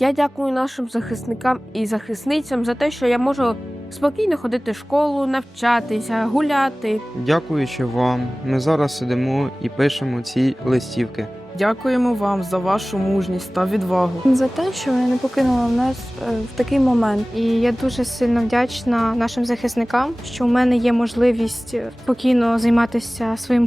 Я дякую нашим захисникам і захисницям за те, що я можу спокійно ходити в школу, навчатися, гуляти. Дякуючи вам, ми зараз сидимо і пишемо ці листівки. Дякуємо вам за вашу мужність та відвагу. за те, що вони не покинули нас е, в такий момент. І я дуже сильно вдячна нашим захисникам, що у мене є можливість спокійно займатися своїм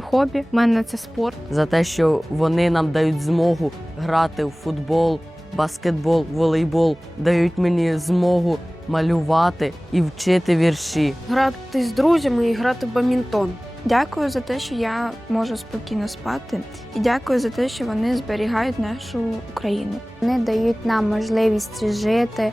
хобі. У мене це спорт. за те, що вони нам дають змогу грати в футбол, баскетбол, волейбол, дають мені змогу малювати і вчити вірші. Грати з друзями і грати в бамінтон. Дякую за те, що я можу спокійно спати, і дякую за те, що вони зберігають нашу Україну. Вони дають нам можливість жити,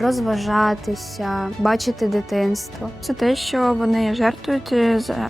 розважатися, бачити дитинство. Це те, що вони жертвують е, за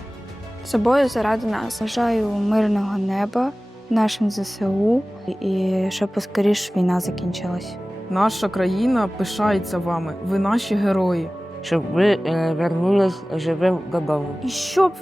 собою заради нас. Бажаю мирного неба нашим ЗСУ і щоб поскоріш війна закінчилась. Наша країна пишається вами. Ви наші герої. Щоб ви е, вернулись живим додому. І щоб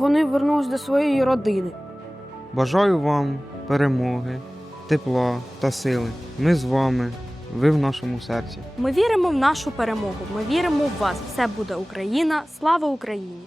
вони вернулись до своєї родини. Бажаю вам перемоги, тепла та сили. Ми з вами, ви в нашому серці. Ми віримо в нашу перемогу. Ми віримо в вас. Все буде Україна. Слава Україні!